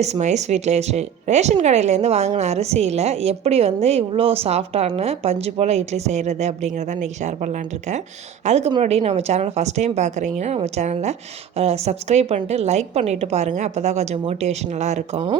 Is my sweet ration ration கடையிலேருந்து வாங்கின அரிசியில் எப்படி வந்து இவ்வளோ சாஃப்டான பஞ்சு போல் இட்லி செய்கிறது அப்படிங்கிறத இன்றைக்கி ஷேர் பண்ணலான் இருக்கேன். அதுக்கு முன்னாடி நம்ம சேனலை ஃபஸ்ட் டைம் பார்க்குறீங்கன்னா நம்ம சேனலில் சப்ஸ்கிரைப் பண்ணிட்டு லைக் பண்ணிவிட்டு பாருங்கள் அப்போ தான் கொஞ்சம் மோட்டிவேஷனலாக இருக்கும்.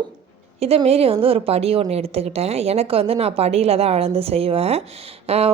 இதேமாரி வந்து ஒரு படி ஒன்று எடுத்துக்கிட்டேன். எனக்கு வந்து நான் படியில் தான் அளந்து செய்வேன்.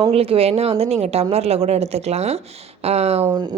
உங்களுக்கு வேணால் வந்து நீங்கள் டம்ளரில் கூட எடுத்துக்கலாம்.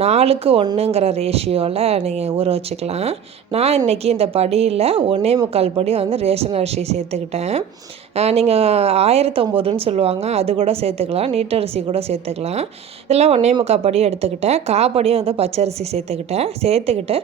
நாலுக்கு ஒன்றுங்கிற ரேஷியோவில் நீங்கள் ஊற வச்சுக்கலாம். நான் இன்றைக்கி இந்த படியில் ஒன்றே முக்கால் படி வந்து ரேஷன் அரிசி சேர்த்துக்கிட்டேன். நீங்கள் ஆயிரத்தொம்போதுன்னு சொல்லுவாங்க அது கூட சேர்த்துக்கலாம் நீட்டரிசி கூட சேர்த்துக்கலாம். இதெல்லாம் ஒன்றே முக்கால் படி எடுத்துக்கிட்டேன். காப்படியும் வந்து பச்சரிசி சேர்த்துக்கிட்டேன். சேர்த்துக்கிட்டு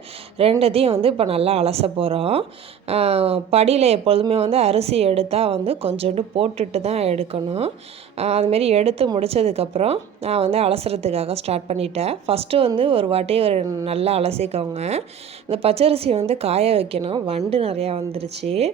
ரெண்டுத்தையும் வந்து இப்போ நல்லா அலச போகிறோம் படியில் எப்பொழுதுமே வந்து அரிசி எடுத்தால் வந்து கொஞ்சோண்டு போட்டுட்டு தான் எடுக்கணும். அதுமாரி எடுத்து முடித்ததுக்கப்புறம் நான் வந்து அலசுறதுக்காக ஸ்டார்ட் பண்ணிட்டேன் ஃபஸ்ட்டு வந்து ஒரு வாட்டி ஒரு நல்லா அலசிக்கோங்க. இந்த பச்சரிசி வந்து காய வைக்கணும். வண்டு நிறையா வந்துருச்சு.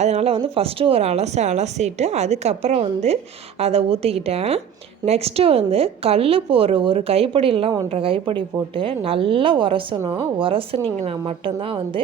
அதனால் வந்து ஃபஸ்ட்டு ஒரு அலச அலசிட்டு அதுக்கப்புறம் வந்து அதை ஊற்றிக்கிட்டேன் நெக்ஸ்ட்டு வந்து கல் ஒரு ஒரு கைப்படியெலாம் ஒன்றரை கைப்படி போட்டு நல்லா உரசணும். உரசுனிங்கன்னா மட்டும்தான் வந்து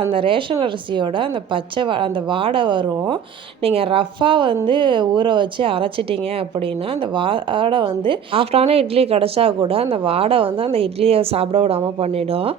அந்த ரேஷன் அரிசியோட அந்த பச்சை வா அந்த வாடை வரும். நீங்கள் ரஃப்பாக வந்து ஊற வச்சு அரைச்சிட்டிங்க அப்படின்னா அந்த வாடை வந்து ஆஃப்டான இட்லி கிடச்சா கூட அந்த வாடை வந்து அந்த இட்லியை சாப்பிட விடாமல் பண்ணிடும்.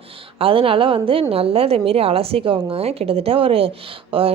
அதனால வந்து நல்லா இதேமாரி அலசிக்கோங்க. கிட்டத்தட்ட ஒரு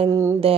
இந்த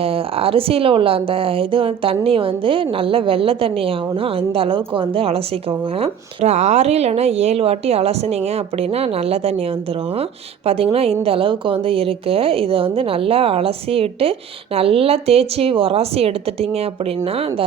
அரிசியில் உள்ள அந்த இது தண்ணி வந்து நல்ல வெள்ளை தண்ணி ஆகணும். அந்த அளவுக்கு வந்து அலசிக்கோங்க. ஒரு ஆறு இல்லைன்னா ஏழு வாட்டி அலசுனீங்க அப்படின்னா நல்ல தண்ணி வந்துடும் பார்த்திங்கன்னா இந்த அளவுக்கு வந்து இருக்குது இதை வந்து நல்லா அலசிட்டு நல்லா தேய்ச்சி உராசி எடுத்துட்டிங்க அப்படின்னா அந்த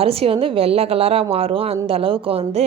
அரிசி வந்து வெள்ளை கலராக மாறும். அந்த அளவுக்கு வந்து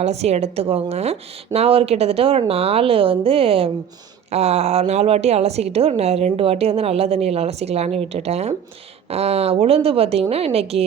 அலசி எடுத்துக்கோங்க. நான் ஒரு கிட்டத்தட்ட ஒரு நாலு வந்து நாலு வாட்டி அலசிக்கிட்டு ரெண்டு வாட்டி வந்து நல்ல தண்ணியில் அலசிக்கலான்னு விட்டுட்டேன். உளுந்து பார்த்திங்கன்னா இன்றைக்கி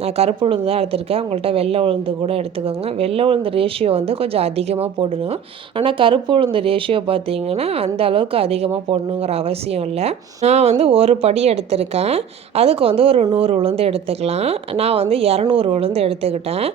நான் கருப்பு உளுந்து தான் எடுத்திருக்கேன். உங்கள்கிட்ட வெள்ளை உளுந்து கூட எடுத்துக்கோங்க. வெள்ளை உளுந்து ரேஷியோ வந்து கொஞ்சம் அதிகமாக போடணும். ஆனால் கருப்பு உளுந்து ரேஷியோ பார்த்திங்கன்னா அந்த அளவுக்கு அதிகமாக போடணுங்கிற அவசியம் இல்லை. நான் வந்து ஒரு படி எடுத்திருக்கேன். அதுக்கு வந்து ஒரு நூறு உளுந்து எடுத்துக்கலாம். நான் வந்து இரநூறு உளுந்து எடுத்துக்கிட்டேன்.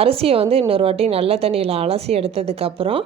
அரிசியை வந்து இன்னொரு வாட்டி நல்ல தண்ணியில் அலசி எடுத்ததுக்கப்புறம்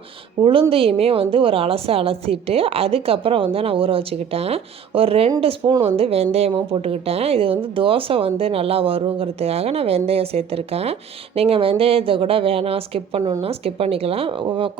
உளுந்தையுமே வந்து ஒரு அலச அலசிட்டு அதுக்கப்புறம் வந்து நான் ஊற வச்சுக்கிட்டேன். ஒரு ரெண்டு ஸ்பூன் வந்து வெந்தயமும் போட்டுக்கிட்டேன். சேர்த்துக்கிட்டேன் இது வந்து தோசை வந்து நல்லா வருங்கிறதுக்காக நான் வெந்தயம் சேர்த்துருக்கேன். நீங்கள் வெந்தயத்தை கூட வேணாம் ஸ்கிப் பண்ணணுன்னா ஸ்கிப் பண்ணிக்கலாம்.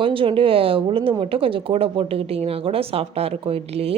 கொஞ்சோண்டு உளுந்து மட்டும் கொஞ்சம் கூட போட்டுக்கிட்டிங்கன்னா கூட சாஃப்டாக இருக்கும் இட்லி.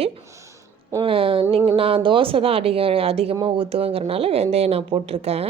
நீங்கள் நான் தோசை தான் அதிக அதிகமாக ஊற்றுவேங்கிறனால வெந்தயம் நான் போட்டிருக்கேன்.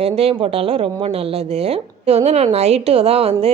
வெந்தயம் போட்டாலும் ரொம்ப நல்லது. இது வந்து நான் நைட்டு தான் வந்து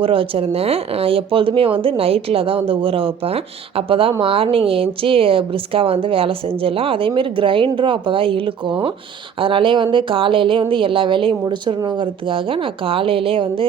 ஊற வச்சுருந்தேன். எப்பொழுதுமே வந்து நைட்டில் தான் வந்து ஊற வைப்பேன். அப்போ தான் மார்னிங் ஏஞ்சி பிரிஸ்காக வந்து வேலை செஞ்சிடலாம். அதேமாரி கிரைண்டரும் அப்போ தான் இழுக்கும். அதனாலே வந்து காலையிலே வந்து எல்லா வேலையும் முடிச்சிடணுங்கிறதுக்காக நான் காலையிலே வந்து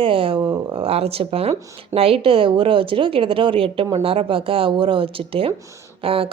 அரைச்சிப்பேன். நைட்டு ஊற வச்சுட்டு கிட்டத்தட்ட ஒரு எட்டு மணி நேரம் பார்க்க ஊற வச்சுட்டு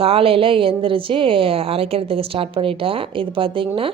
காலையில் எழுந்திரிச்சி அரைக்கிறதுக்கு ஸ்டார்ட் பண்ணிட்டேன். இது பார்த்திங்கன்னா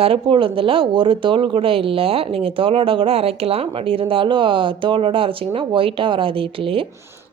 கருப்பு உளுந்தில் ஒரு தோல் கூட இல்லை. நீங்கள் தோலோட கூட அரைக்கலாம். பட் இருந்தாலும் தோலோடு அரைச்சிங்கன்னா ஒயிட்டாக வராது இட்லி.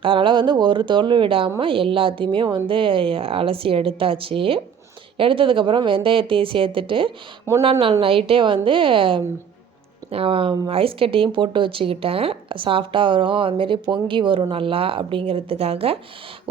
அதனால் வந்து ஒரு தோல் விடாமல் எல்லாத்தையுமே வந்து அலசி எடுத்தாச்சு. எடுத்ததுக்கப்புறம் வெந்தயத்தையும் சேர்த்துட்டு முன்னாள் நாள் நைட்டே வந்து ஐஸ் கட்டியும் போட்டு வச்சுக்கிட்டேன். சாஃப்டாக வரும். அதுமாரி பொங்கி வரும் நல்லா அப்படிங்கிறதுக்காக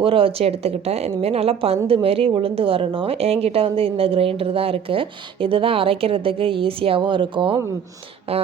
ஊற வச்சு எடுத்துக்கிட்டேன். இந்தமாரி நல்லா பந்து மாரி உளுந்து வரணும். என்கிட்ட வந்து இந்த கிரைண்டர் தான் இருக்குது இது தான் அரைக்கிறதுக்கு ஈஸியாகவும் இருக்கும்.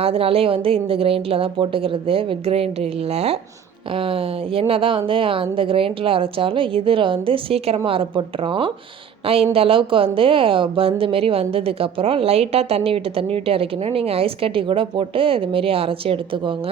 அதனாலே வந்து இந்த கிரைண்டரில் தான் போட்டுக்கிறது. வித் கிரைண்டர் இல்லை. என்ன தான் வந்து அந்த கிரைண்டரில் அரைச்சாலும் இதில் வந்து சீக்கிரமாக அரைப்பட்டுரும். நான் இந்த அளவுக்கு வந்து பந்து மாரி வந்ததுக்கப்புறம் லைட்டாக தண்ணி விட்டு தண்ணி விட்டு அரைக்கணும் நீங்கள் ஐஸ் கட்டி கூட போட்டு இதுமாரி அரைச்சி எடுத்துக்கோங்க.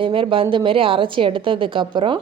இதுமாரி பந்து மாரி அரைச்சி எடுத்ததுக்கப்புறம்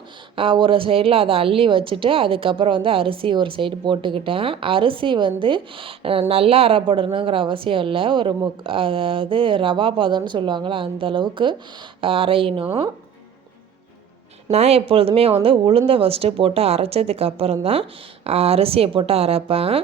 ஒரு சைடில் அதை அள்ளி வச்சுட்டு அதுக்கப்புறம் வந்து அரிசி ஒரு சைடு போட்டுக்கிட்டேன். அரிசி வந்து நல்லா அரைப்படணுங்கிற அவசியம் இல்லை. ஒரு முக் அதாவது ரவா பதம்னு சொல்லுவாங்கள்ல அந்தளவுக்கு அரையணும். நான் எப்பொழுதுமே வந்து உளுந்தை ஃபஸ்ட்டு போட்டு அரைச்சதுக்கு அப்புறம் தான் அரிசியை போட்டு அரைப்பேன்.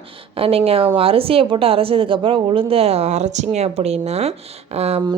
நீங்கள் அரிசியை போட்டு அரைச்சதுக்கப்புறம் உளுந்தை அரைச்சிங்க அப்படின்னா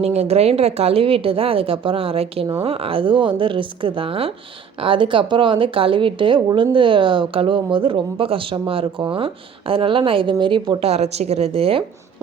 நீங்கள் கிரைண்டரை கழுவிட்டு தான் அதுக்கப்புறம் அரைக்கணும். அதுவும் வந்து ரிஸ்க்கு தான். அதுக்கப்புறம் வந்து கழுவிட்டு உளுந்து கழுவும் போது ரொம்ப கஷ்டமாக இருக்கும். அதனால் நான் இதுமாரி போட்டு அரைச்சிக்கிறது.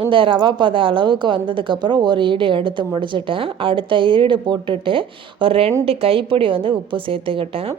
இந்த ரவா பதம் அளவுக்கு வந்ததுக்கப்புறம் ஒரு ஈடு எடுத்து முடிச்சிட்டேன். அடுத்த ஈடு போட்டுட்டு ஒரு ரெண்டு கைப்பிடி வந்து உப்பு சேர்த்துக்கிட்டேன்.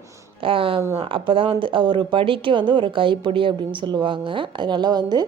அப்போ தான் வந்து ஒரு படிக்கு வந்து ஒரு கைப்பிடி அப்படின்னு சொல்லுவாங்க. அதனால் வந்து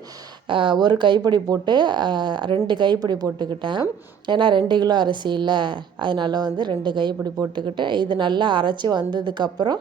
ஒரு கைப்பிடி போட்டு ரெண்டு கைப்பிடி போட்டுக்கிட்டேன். ஏன்னா ரெண்டு கிலோ அரிசி இல்லை. அதனால் வந்து ரெண்டு கைப்பிடி போட்டுக்கிட்டு இது நல்லா அரைச்சி வந்ததுக்கப்புறம்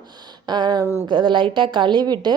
இதை லைட்டாக கழுவிட்டு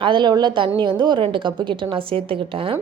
அதில் உள்ள தண்ணி வந்து ஒரு ரெண்டு கப்பு கிட்ட நான் சேர்த்துக்கிட்டேன்.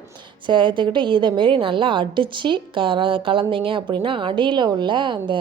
சேர்த்துக்கிட்டு இதேமாரி நல்லா அடித்து கர கலந்தீங்க அப்படின்னா அடியில் உள்ள அந்த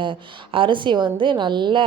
அரிசி வந்து நல்லா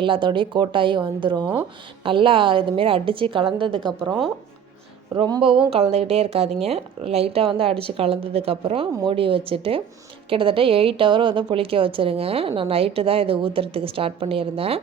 எல்லாத்தோடையும் கோட்டாகி வந்துடும் நல்லா இதுமாரி அடித்து கலந்ததுக்கப்புறம் ரொம்பவும் கலந்துக்கிட்டே இருக்காதிங்க. லைட்டாக வந்து அடித்து கலந்ததுக்கப்புறம் மூடி வச்சுட்டு கிட்டத்தட்ட எயிட் ஹவர் வந்து புளிக்க வச்சுருங்க. நான் நைட்டு தான் இதை ஊற்றுறதுக்கு ஸ்டார்ட் பண்ணியிருந்தேன்.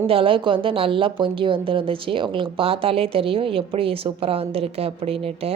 இந்த அளவுக்கு வந்து நல்லா பொங்கி வந்துருந்துச்சு. உங்களுக்கு பார்த்தாலே தெரியும் எப்படி சூப்பராக வந்திருக்கு அப்படின்னுட்டு.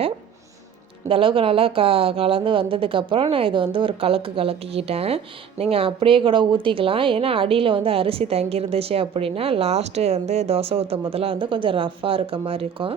இந்த அளவுக்கு நல்லா க கலந்து வந்ததுக்கப்புறம் நான் இது வந்து ஒரு கலக்கு கலக்கிக்கிட்டேன். நீங்கள் அப்படியே கூட ஊற்றிக்கலாம் ஏன்னா அடியில் வந்து அரிசி தங்கியிருந்துச்சு அப்படின்னா லாஸ்ட்டு வந்து தோசை ஊற்றும் போதெல்லாம் வந்து கொஞ்சம் ரஃப்பாக இருக்க மாதிரி இருக்கும்.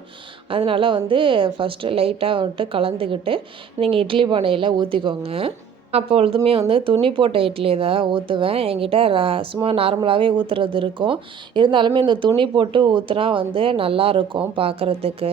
அதனால் வந்து ஃபஸ்ட்டு லைட்டாக வந்துட்டு கலந்துக்கிட்டு நீங்கள் இட்லி பானையில் ஊற்றிக்கோங்க அப்பொழுதுமே வந்து துணி போட்ட இட்லி தான் ஊற்றுவேன். என்கிட்ட சும்மா நார்மலாகவே ஊற்றுறது இருக்கும். இருந்தாலுமே இந்த துணி போட்டு ஊற்றுனா வந்து நல்லாயிருக்கும் பார்க்குறதுக்கு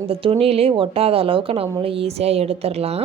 இந்த துணிலேயே ஒட்டாத அளவுக்கு நம்மளும் ஈஸியாக எடுத்துடலாம்.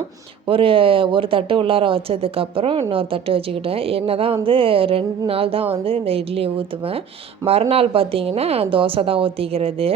ஒரு ஒரு தட்டு உள்ளார வச்சதுக்கப்புறம் இன்னொரு தட்டு வச்சுக்கிட்டேன். என்ன தான் வந்து ரெண்டு நாள் தான் வந்து இந்த இட்லியை ஊற்றுவேன் மறுநாள் பார்த்திங்கன்னா தோசை தான் ஊற்றிக்கிறது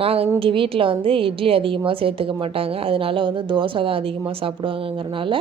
நாங்கள் இங்கே வீட்டில் வந்து இட்லி அதிகமாக சேர்த்துக்க மாட்டாங்க. அதனால வந்து தோசை தான் அதிகமாக சாப்பிடுவாங்கங்கிறனால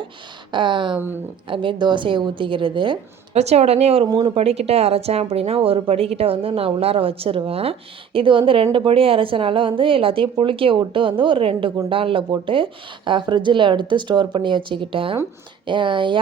அதுமாரி தோசையை ஊற்றிக்கிறது அரைச்ச உடனே ஒரு மூணு படிக்கிட்ட அரைச்சேன் அப்படின்னா ஒரு படிக்கிட்ட வந்து நான் உள்ளார வச்சுருவேன். இது வந்து ரெண்டு படி அரைச்சனால வந்து எல்லாத்தையும் புளிக்க விட்டு வந்து ஒரு ரெண்டு குண்டானில் போட்டு ஃப்ரிட்ஜில் எடுத்து ஸ்டோர் பண்ணி வச்சுக்கிட்டேன்.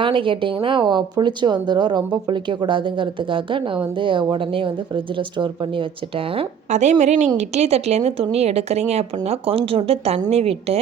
ஏன்னு கேட்டிங்கன்னா புளிச்சு வந்துடும் ரொம்ப புளிக்கக்கூடாதுங்கிறதுக்காக நான் வந்து உடனே வந்து ஃப்ரிட்ஜில் ஸ்டோர் பண்ணி வச்சுட்டேன். அதேமாரி நீங்கள் இட்லி தட்டிலேருந்து துணி எடுக்கிறீங்க அப்படின்னா கொஞ்சோண்டு தண்ணி விட்டு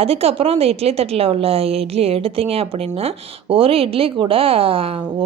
அதுக்கப்புறம் அந்த இட்லி தட்டில் உள்ள இட்லி எடுத்தீங்க அப்படின்னா ஒரு இட்லி கூட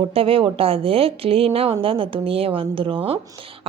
ஒட்டவே ஒட்டாது. க்ளீனாக வந்து அந்த துணியே வந்துடும்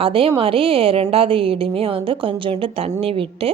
அதே மாதிரி ரெண்டாவது இடியுமே வந்து கொஞ்சோண்டு தண்ணி விட்டு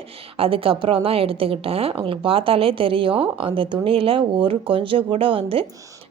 அதுக்கப்புறம் தான் எடுத்துக்கிட்டேன். உங்களுக்கு பார்த்தாலே தெரியும் அந்த துணியில் ஒரு கொஞ்சம் கூட வந்து வந்து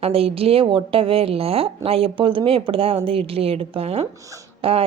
அந்த இட்லியே ஒட்டவே இல்லை. நான் எப்பொழுதுமே இப்படி தான் வந்து இட்லி எடுப்பேன்.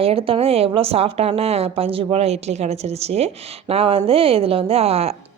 எடுத்தோடனே எவ்வளோ சாஃப்டான பஞ்சு போல் இட்லி கிடச்சிருச்சு. நான் வந்து இதில் வந்து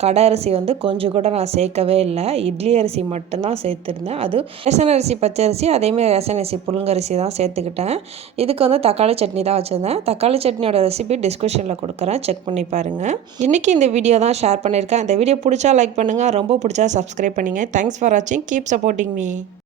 கடை அரிசி வந்து கொஞ்சம் கூட நான் சேர்க்கவே இல்லை. இட்லி அரிசி மட்டும்தான் சேர்த்துருந்தேன். அது ரேஷன் அரிசி பச்சை அரிசி அதேமாரி ரேஷன் அரிசி புழுங்கரிசி தான் சேர்த்துக்கிட்டேன். இதுக்கு வந்து தக்காளி சட்னி தான் வச்சுருந்தேன். தக்காளி சட்னியோட ரெசிபி டிஸ்கிரிப்ஷனில் கொடுக்குறேன். செக் பண்ணி பாருங்கள் இன்றைக்கி இந்த வீடியோ தான் ஷேர் பண்ணியிருக்கேன். இந்த வீடியோ பிடிச்சா லைக் பண்ணுங்கள் ரொம்ப பிடிச்சா சப்ஸ்கிரைப் பண்ணிங்க. தேங்க்ஸ் ஃபார் வாட்சிங் கீப் சப்போர்ட்டிங் மீ